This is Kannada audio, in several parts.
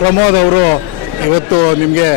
ಪ್ರಮೋದ್ ಅವರು ಇವತ್ತು ನಿಮಗೆ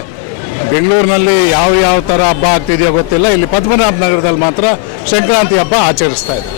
ಬೆಂಗಳೂರಿನಲ್ಲಿ ಯಾವ ಯಾವ ಥರ ಹಬ್ಬ ಆಗ್ತಿದೆಯೋ ಗೊತ್ತಿಲ್ಲ. ಇಲ್ಲಿ ಪದ್ಮನಾಭ ನಗರದಲ್ಲಿ ಮಾತ್ರ ಸಂಕ್ರಾಂತಿ ಹಬ್ಬ ಆಚರಿಸ್ತಾ ಇದೆ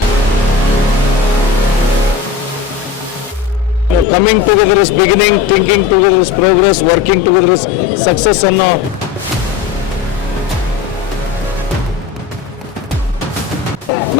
coming together is beginning thinking together is progress working together is success ಅನ್ನೋ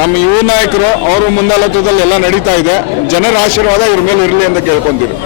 ನಮ್ಮ ಯುವ ನಾಯಕರು ಅವರು ಮುಂದಾಳತ್ವದಲ್ಲಿ ಎಲ್ಲ ನಡೀತಾ ಇದೆ. ಜನರ ಆಶೀರ್ವಾದ ಇವ್ರ ಮೇಲೆ ಇರಲಿ ಅಂತ ಕೇಳ್ಕೊಂತೀವಿ.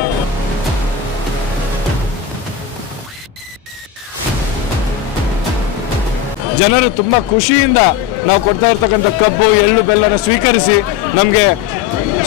ಜನರು ತುಂಬ ಖುಷಿಯಿಂದ ನಾವು ಕೊಡ್ತಾ ಇರ್ತಕ್ಕಂಥ ಕಬ್ಬು, ಎಳ್ಳು, ಬೆಲ್ಲನ ಸ್ವೀಕರಿಸಿ ನಮಗೆ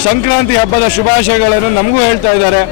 ಸಂಕ್ರಾಂತಿ ಹಬ್ಬದ ಶುಭಾಶಯಗಳನ್ನು ನಮಗೂ ಹೇಳ್ತಾ ಇದ್ದಾರೆ.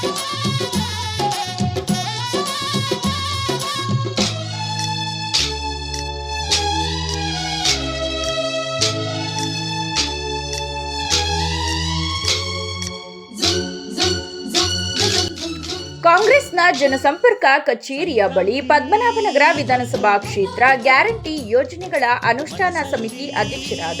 ಜನಸಂಪರ್ಕ ಕಚೇರಿಯ ಬಳಿ ಪದ್ಮನಾಭನಗರ ವಿಧಾನಸಭಾ ಕ್ಷೇತ್ರ ಗ್ಯಾರಂಟಿ ಯೋಜನೆಗಳ ಅನುಷ್ಠಾನ ಸಮಿತಿ ಅಧ್ಯಕ್ಷರಾದ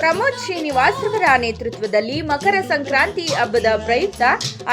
ಪ್ರಮೋದ್ ಶ್ರೀನಿವಾಸ್ ರವರ ನೇತೃತ್ವದಲ್ಲಿ ಮಕರ ಸಂಕ್ರಾಂತಿ ಹಬ್ಬದ ಪ್ರಯುಕ್ತ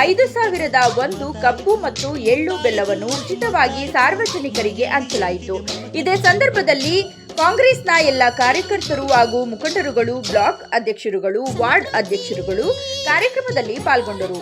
ಐದು ಸಾವಿರದ ಒಂದು ಕಬ್ಬು ಮತ್ತು ಎಳ್ಳು ಬೆಲ್ಲವನ್ನು ಉಚಿತವಾಗಿ ಸಾರ್ವಜನಿಕರಿಗೆ ಹಂಚಲಾಯಿತು. ಇದೇ ಸಂದರ್ಭದಲ್ಲಿ ಕಾಂಗ್ರೆಸ್ನ ಎಲ್ಲ ಕಾರ್ಯಕರ್ತರು ಹಾಗೂ ಮುಖಂಡರುಗಳು, ಬ್ಲಾಕ್ ಅಧ್ಯಕ್ಷರುಗಳು, ವಾರ್ಡ್ ಅಧ್ಯಕ್ಷರುಗಳು ಕಾರ್ಯಕ್ರಮದಲ್ಲಿ ಪಾಲ್ಗೊಂಡರು.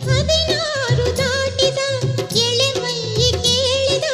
ಹದಿನಾರು ದಾಟಿದ ಎಳೆ ಮೈ ಕೇಳಿದ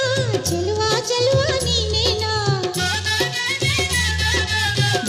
ಚೆಲುವ ಚೆಲುವ ನೀನೇನಾ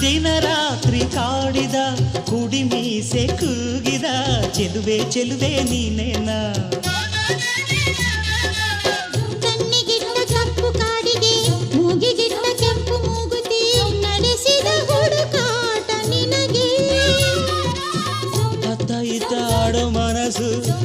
ದಿನ ರಾತ್ರಿ ಕಾಡಿದ ಕುಡಿ ಮೀಸೆ ಕೂಗಿದ ಚೆಲುವೆ ಚೆಲುವೆ ನೀನೇನ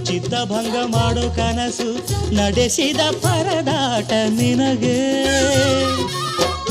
ಚಿತ್ತಭಂಗ ಮಾಡು ಕನಸು ನಡೆಸಿದ ಪರದಾಟ ನಿನಗೆ.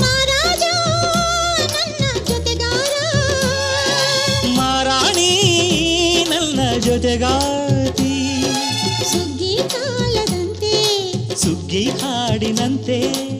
ಮಹಾರಾಜ ನನ್ನ ಜೊತೆಗಾರ. ಮಾರಾಣಿ ನನ್ನ ಜೊತೆಗಾತಿ. ಸುಗ್ಗಿ ಕಾಲದಂತೆ. ಸುಗ್ಗಿ ಹಾಡಿನಂತೆ.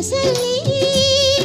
ಮನಸ್ಸಲ್ಲಿ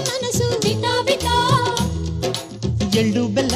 ಮನಸ್ಸು ಬಿಟ್ಟೋ ಬಿಟ್ಟೋ ಎಳ್ಳು ಬೆಲ್ಲ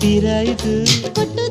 ತೀರಾಯಿತು ಕೊಟ್ಟು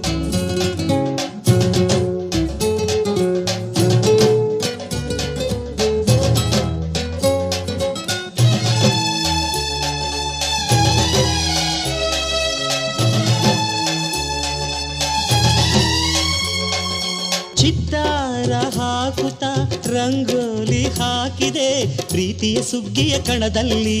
ರಂಗೋಲಿ ಹಾಕಿದೆ ಪ್ರೀತಿಯ ಸುಗ್ಗಿಯ ಕಣದಲ್ಲಿ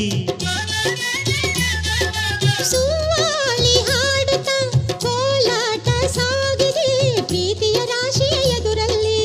ಸುವಾಲಿ ಹಾಡುತ್ತಾ ಕೋಲಾಟ ಸಾಗಿದೆ ಪ್ರೀತಿಯ ರಾಶಿಯ ಎದುರಲ್ಲಿ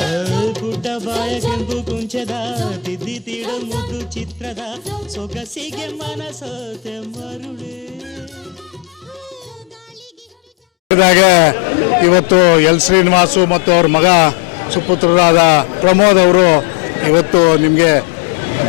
ಆ, ಗುಡ್ಡ ಬಾಯ ಕೆಂಪು ಕುಂಚದ ತಿದ್ದಿ ತೀಡ ಮುದ್ದು ಚಿತ್ರದ ಸೊಗಸಿಗೆ ಮನಸೋತೆ ಮರುಳೆ ಇದಾಗೆ ಇವತ್ತು ಎಲ್ ಶ್ರೀನಿವಾಸು ಮತ್ತು ಅವ್ರ ಮಗ ಸುಪುತ್ರರಾದ ಪ್ರಮೋದ್ ಅವರು ಇವತ್ತು ನಿಮಗೆ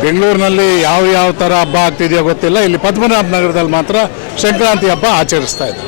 ಬೆಂಗಳೂರಿನಲ್ಲಿ ಯಾವ ಯಾವ ಥರ ಹಬ್ಬ ಆಗ್ತಿದೆಯೋ ಗೊತ್ತಿಲ್ಲ. ಇಲ್ಲಿ ಪದ್ಮನಾಭ ನಗರದಲ್ಲಿ ಮಾತ್ರ ಸಂಕ್ರಾಂತಿ ಹಬ್ಬ ಆಚರಿಸ್ತಾ ಇದೆ.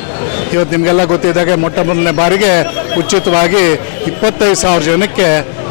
ಇವತ್ತು ನಿಮಗೆಲ್ಲ ಗೊತ್ತಿದ್ದಾಗೆ ಮೊಟ್ಟ ಮೊದಲನೇ ಬಾರಿಗೆ ಉಚಿತವಾಗಿ ಇಪ್ಪತ್ತೈದು ಸಾವಿರ ಜನಕ್ಕೆ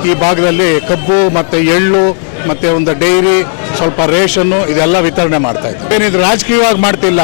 ಈ ಭಾಗದಲ್ಲಿ ಕಬ್ಬು ಮತ್ತು ಎಳ್ಳು ಮತ್ತು ಒಂದು ಡೈರಿ ಸ್ವಲ್ಪ ರೇಷನ್ನು ಇದೆಲ್ಲ ವಿತರಣೆ ಮಾಡ್ತಾ ಇದ್ದೀವಿ ಏನಿದು ರಾಜಕೀಯವಾಗಿ ಮಾಡ್ತಿಲ್ಲ.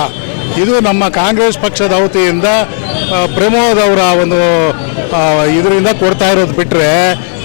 ಇದು ನಮ್ಮ ಕಾಂಗ್ರೆಸ್ ಪಕ್ಷದ ವತಿಯಿಂದ ಆ, ಪ್ರಮೋದ್ ಅವರ ಒಂದು ಇದರಿಂದ ಕೊಡ್ತಾ ಇರೋದು ಬಿಟ್ಟರೆ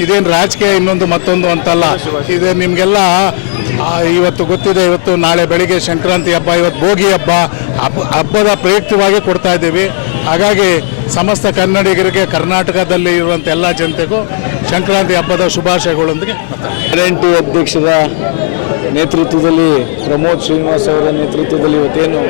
ಇದೇನು ರಾಜಕೀಯ ಇನ್ನೊಂದು ಮತ್ತೊಂದು ಅಂತಲ್ಲ. ಇದು ನಿಮಗೆಲ್ಲ ಇವತ್ತು ಗೊತ್ತಿದೆ, ಇವತ್ತು ನಾಳೆ ಬೆಳಿಗ್ಗೆ ಸಂಕ್ರಾಂತಿ ಹಬ್ಬ, ಇವತ್ತು ಭೋಗಿ ಹಬ್ಬ. ಹಬ್ಬ, ಹಬ್ಬದ ಪ್ರಯುಕ್ತವಾಗಿ ಕೊಡ್ತಾ ಇದ್ದೀವಿ. ಹಾಗಾಗಿ ಸಮಸ್ತ ಕನ್ನಡಿಗರಿಗೆ ಕರ್ನಾಟಕದಲ್ಲಿ ಇರುವಂಥ ಎಲ್ಲ ಜನತೆಗೂ ಸಂಕ್ರಾಂತಿ ಹಬ್ಬದ ಶುಭಾಶಯಗಳೊಂದಿಗೆ ಗ್ಯಾರಂಟಿ ಅಧ್ಯಕ್ಷರ ನೇತೃತ್ವದಲ್ಲಿ, ಪ್ರಮೋದ್ ಶ್ರೀನಿವಾಸ್ ಅವರ ನೇತೃತ್ವದಲ್ಲಿ ಇವತ್ತೇನು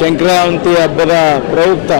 ಸಂಕ್ರಾಂತಿ ಹಬ್ಬದ ಪ್ರಯುಕ್ತ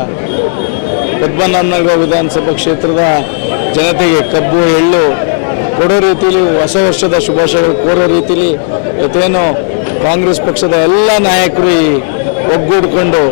ಪದ್ಮನಾಭನಗರ ವಿಧಾನಸಭಾ ಕ್ಷೇತ್ರದ ಜನತೆಗೆ ಕಬ್ಬು, ಎಳ್ಳು ಕೊಡೋ ರೀತಿಯಲ್ಲಿ ಹೊಸ ವರ್ಷದ ಶುಭಾಶಯಗಳು ಕೋರೋ ರೀತಿಯಲ್ಲಿ ಇವತ್ತೇನು ಕಾಂಗ್ರೆಸ್ ಪಕ್ಷದ ಎಲ್ಲ ನಾಯಕರು ಈ ಒಗ್ಗೂಡಿಕೊಂಡು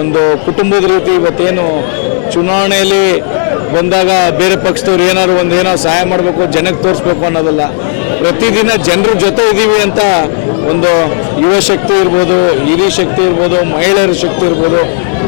ಒಂದು ಕುಟುಂಬದ ರೀತಿ ಇವತ್ತೇನು ಚುನಾವಣೆಯಲ್ಲಿ ಬಂದಾಗ ಬೇರೆ ಪಕ್ಷದವ್ರು ಏನಾದ್ರು ಒಂದು ಏನೋ ಸಹಾಯ ಮಾಡಬೇಕು, ಜನಕ್ಕೆ ತೋರಿಸ್ಬೇಕು ಅನ್ನೋದಲ್ಲ. ಪ್ರತಿದಿನ ಜನರ ಜೊತೆ ಇದ್ದೀವಿ ಅಂತ ಒಂದು ಯುವ ಶಕ್ತಿ ಇರ್ಬೋದು, ಹಿರಿಯ ಶಕ್ತಿ ಇರ್ಬೋದು, ಮಹಿಳೆಯರ ಶಕ್ತಿ ಇರ್ಬೋದು,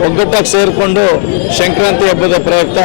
ಒಗ್ಗಟ್ಟಾಗಿ ಸೇರಿಕೊಂಡು ಸಂಕ್ರಾಂತಿ ಹಬ್ಬದ ಪ್ರಯುಕ್ತ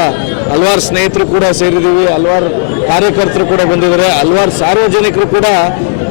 ಹಲವಾರು ಸ್ನೇಹಿತರು ಕೂಡ ಸೇರಿದ್ದೀವಿ ಹಲವಾರು ಕಾರ್ಯಕರ್ತರು ಕೂಡ ಬಂದಿದ್ದಾರೆ, ಹಲವಾರು ಸಾರ್ವಜನಿಕರು ಕೂಡ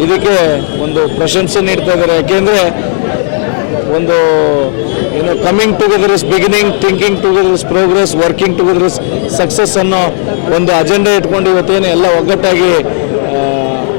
ಇದಕ್ಕೆ ಒಂದು ಪ್ರಶಂಸೆ ನೀಡ್ತಾ ಇದ್ದಾರೆ. ಯಾಕೆಂದರೆ ಒಂದು ಏನು coming together is beginning thinking together is progress working together is success ಅನ್ನೋ ಒಂದು ಅಜೆಂಡಾ ಇಟ್ಕೊಂಡು ಇವತ್ತೇನು ಎಲ್ಲ ಒಗ್ಗಟ್ಟಾಗಿ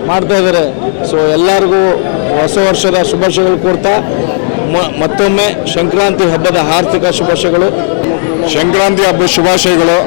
ಮಾಡ್ತಾ ಇದ್ದಾರೆ. ಸೊ ಎಲ್ಲರಿಗೂ ಹೊಸ ವರ್ಷದ ಶುಭಾಶಯಗಳು ಕೊಡ್ತಾ ಮತ್ತೊಮ್ಮೆ ಸಂಕ್ರಾಂತಿ ಹಬ್ಬದ ಆರ್ಥಿಕ ಶುಭಾಶಯಗಳು. ಸಂಕ್ರಾಂತಿ ಹಬ್ಬದ ಶುಭಾಶಯಗಳು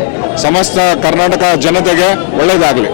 ಸಮಸ್ತ ಕರ್ನಾಟಕ ಜನತೆಗೆ ಒಳ್ಳೇದಾಗಲಿ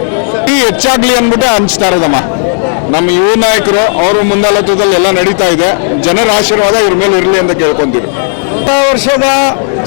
ಈ ಹೆಚ್ಚಾಗ್ಲಿ ಅಂದ್ಬಿಟ್ಟು ಹಂಚ್ತಾ ಇರೋದಮ್ಮ. ನಮ್ಮ ಯುವ ನಾಯಕರು ಅವರ ಮುಂದಾಳತ್ವದಲ್ಲಿ ಎಲ್ಲ ನಡೀತಾ ಇದೆ. ಜನರ ಆಶೀರ್ವಾದ ಇವ್ರ ಮೇಲೆ ಇರಲಿ ಅಂತ ಕೇಳ್ಕೊಂತೀರಿ ಹೊಸ ವರ್ಷದ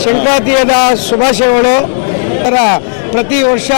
ಸಂಕ್ರಾಂತಿಯದ ಶುಭಾಶಯಗಳು. ಪ್ರತಿ ವರ್ಷ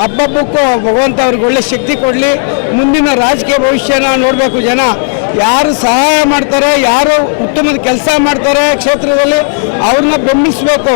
ಹಬ್ಬಕ್ಕೂ ಭಗವಂತ ಅವ್ರಿಗೆ ಒಳ್ಳೆ ಶಕ್ತಿ ಕೊಡಲಿ. ಮುಂದಿನ ರಾಜಕೀಯ ಭವಿಷ್ಯನ ನೋಡಬೇಕು ಜನ. ಯಾರು ಸಹಾಯ ಮಾಡ್ತಾರೆ ಯಾರು ಉತ್ತಮದ ಕೆಲಸ ಮಾಡ್ತಾರೆ ಕ್ಷೇತ್ರದಲ್ಲಿ ಅವ್ರನ್ನ ಬೆಂಬಲಿಸಬೇಕು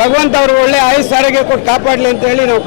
ಭಗವಂತ ಅವರು ಒಳ್ಳೆ ಆಯುಸ್ ಆರೋಗ್ಯ ಕೊಟ್ಟು ಕಾಪಾಡಲಿ ಅಂತ ಹೇಳಿ ನಾವು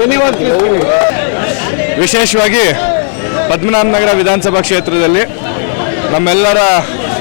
ಧನ್ಯವಾದ ವಿಶೇಷವಾಗಿ ಪದ್ಮನಾಭನಗರ ವಿಧಾನಸಭಾ ಕ್ಷೇತ್ರದಲ್ಲಿ ನಮ್ಮೆಲ್ಲರ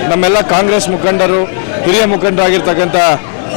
ನಮ್ಮೆಲ್ಲ ಕಾಂಗ್ರೆಸ್ ಮುಖಂಡರು ಹಿರಿಯ ಮುಖಂಡರಾಗಿರ್ತಕ್ಕಂಥ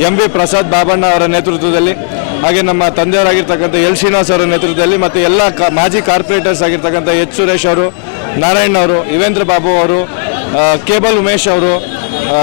ಎಂ ವಿ ಪ್ರಸಾದ್ ಬಾಬಣ್ಣ ಅವರ ನೇತೃತ್ವದಲ್ಲಿ ಹಾಗೆ ನಮ್ಮ ತಂದೆಯವರಾಗಿರ್ತಕ್ಕಂಥ ಎಲ್ ಶ್ರೀನಿವಾಸ್ ಅವರ ನೇತೃತ್ವದಲ್ಲಿ ಮತ್ತು ಎಲ್ಲ ಮಾಜಿ ಕಾರ್ಪೊರೇಟರ್ಸ್ ಆಗಿರ್ತಕ್ಕಂಥ ಎಚ್ ಸುರೇಶ್ ಅವರು ನಾರಾಯಣ್ ಅವರು ಯುವೇಂದ್ರ ಬಾಬು ಅವರು ಕೇಬಲ್ ಉಮೇಶ್ ಅವರು ಆ,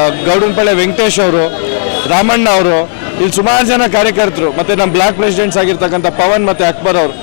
ವೆಂಕಟೇಶ್ ಅವರು ರಾಮಣ್ಣ ಅವರು ಇಲ್ಲಿ ಸುಮಾರು ಜನ ಕಾರ್ಯಕರ್ತರು ಮತ್ತು ನಮ್ಮ ಬ್ಲಾಕ್ ಪ್ರೆಸಿಡೆಂಟ್ಸ್ ಆಗಿರ್ತಕ್ಕಂಥ ಪವನ್ ಮತ್ತು ಅಕ್ಬರ್ ಅವರು.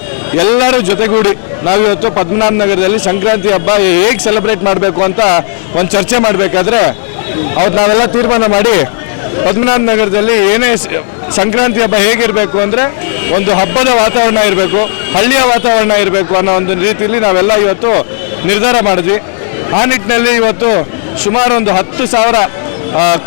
ಎಲ್ಲರೂ ಜೊತೆಗೂಡಿ ನಾವಿವತ್ತು ಪದ್ಮನಾಭ ನಗರದಲ್ಲಿ ಸಂಕ್ರಾಂತಿ ಹಬ್ಬ ಹೇಗೆ ಸೆಲೆಬ್ರೇಟ್ ಮಾಡಬೇಕು ಅಂತ ಒಂದು ಚರ್ಚೆ ಮಾಡಬೇಕಾದ್ರೆ ಅವತ್ತು ನಾವೆಲ್ಲ ತೀರ್ಮಾನ ಮಾಡಿ ಪದ್ಮನಾಭ ನಗರದಲ್ಲಿ ಏನೇ ಸಂಕ್ರಾಂತಿ ಹಬ್ಬ ಹೇಗಿರಬೇಕು ಅಂದರೆ ಒಂದು ಹಬ್ಬದ ವಾತಾವರಣ ಇರಬೇಕು, ಹಳ್ಳಿಯ ವಾತಾವರಣ ಇರಬೇಕು ಅನ್ನೋ ಒಂದು ರೀತಿಯಲ್ಲಿ ನಾವೆಲ್ಲ ಇವತ್ತು ನಿರ್ಧಾರ ಮಾಡಿದ್ವಿ. ಆ ನಿಟ್ಟಿನಲ್ಲಿ ಇವತ್ತು ಸುಮಾರು ಒಂದು ಹತ್ತು ಸಾವಿರ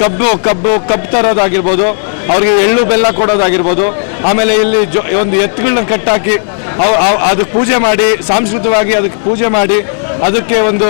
ಕಬ್ಬು ಕಬ್ಬು ಕಬ್ಬು ತರೋದಾಗಿರ್ಬೋದು, ಅವ್ರಿಗೆ ಎಳ್ಳು ಬೆಲ್ಲ ಕೊಡೋದಾಗಿರ್ಬೋದು ಆಮೇಲೆ ಇಲ್ಲಿ ಜೊ ಒಂದು ಎತ್ತುಗಳನ್ನ ಕಟ್ಟಾಕಿ ಅವು ಅದಕ್ಕೆ ಪೂಜೆ ಮಾಡಿ, ಸಾಂಸ್ಕೃತಿಕವಾಗಿ ಅದಕ್ಕೆ ಪೂಜೆ ಮಾಡಿ, ಅದಕ್ಕೆ ಒಂದು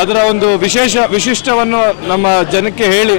ಅದರ ಒಂದು ವಿಶೇಷ ವಿಶಿಷ್ಟವನ್ನು ನಮ್ಮ ಜನಕ್ಕೆ ಹೇಳಿ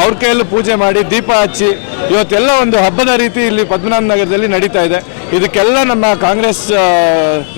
ಅವ್ರ ಕೈಯಲ್ಲೂ ಪೂಜೆ ಮಾಡಿ, ದೀಪ ಹಚ್ಚಿ ಇವತ್ತೆಲ್ಲ ಒಂದು ಹಬ್ಬದ ರೀತಿ ಇಲ್ಲಿ ಪದ್ಮನಾಭ ನಗರದಲ್ಲಿ ನಡೀತಾ ಇದೆ. ಇದಕ್ಕೆಲ್ಲ ನಮ್ಮ ಕಾಂಗ್ರೆಸ್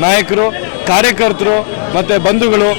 ನಾಯಕರು, ಕಾರ್ಯಕರ್ತರು ಮತ್ತು ಬಂಧುಗಳು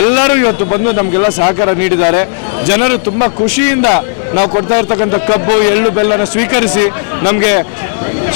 ಎಲ್ಲರೂ ಇವತ್ತು ಬಂದು ನಮಗೆಲ್ಲ ಸಹಕಾರ ನೀಡಿದ್ದಾರೆ. ಜನರು ತುಂಬ ಖುಷಿಯಿಂದ ನಾವು ಕೊಡ್ತಾ ಇರ್ತಕ್ಕಂಥ ಕಬ್ಬು ಎಳ್ಳು ಬೆಲ್ಲನ ಸ್ವೀಕರಿಸಿ ನಮಗೆ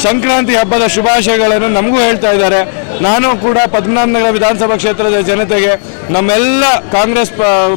ಸಂಕ್ರಾಂತಿ ಹಬ್ಬದ ಶುಭಾಶಯಗಳನ್ನು ನಮಗೂ ಹೇಳ್ತಾ ಇದ್ದಾರೆ. ನಾನು ಕೂಡ ಪದ್ಮನಾಭನಗರ ವಿಧಾನಸಭಾ ಕ್ಷೇತ್ರದ ಜನತೆಗೆ ನಮ್ಮೆಲ್ಲ ಕಾಂಗ್ರೆಸ್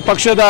ಪಕ್ಷದ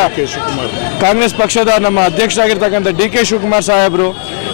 ಕಾಂಗ್ರೆಸ್ ಪಕ್ಷದ ನಮ್ಮ ಅಧ್ಯಕ್ಷರಾಗಿರ್ತಕ್ಕಂಥ ಡಿ ಕೆ ಶಿವಕುಮಾರ್ ಸಾಹೇಬರು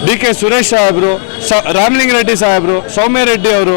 ಡಿ ಕೆ ಸುರೇಶ್ ಸಾಹೇಬರು ಸ ರಾಮಲಿಂಗ ರೆಡ್ಡಿ ಸಾಹೇಬರು ಸೌಮ್ಯ ರೆಡ್ಡಿ ಅವರು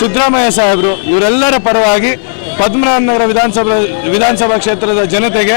ಸಿದ್ದರಾಮಯ್ಯ ಸಾಹೇಬರು ಇವರೆಲ್ಲರ ಪರವಾಗಿ ಪದ್ಮನಾಭನಗರ ವಿಧಾನಸಭಾ ವಿಧಾನಸಭಾ ಕ್ಷೇತ್ರದ ಜನತೆಗೆ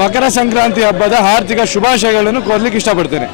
ಮಕರ ಸಂಕ್ರಾಂತಿ ಹಬ್ಬದ ಆರ್ಥಿಕ ಶುಭಾಶಯಗಳನ್ನು ಕೋರ್ಲಿಕ್ಕೆ ಇಷ್ಟಪಡ್ತೇನೆ.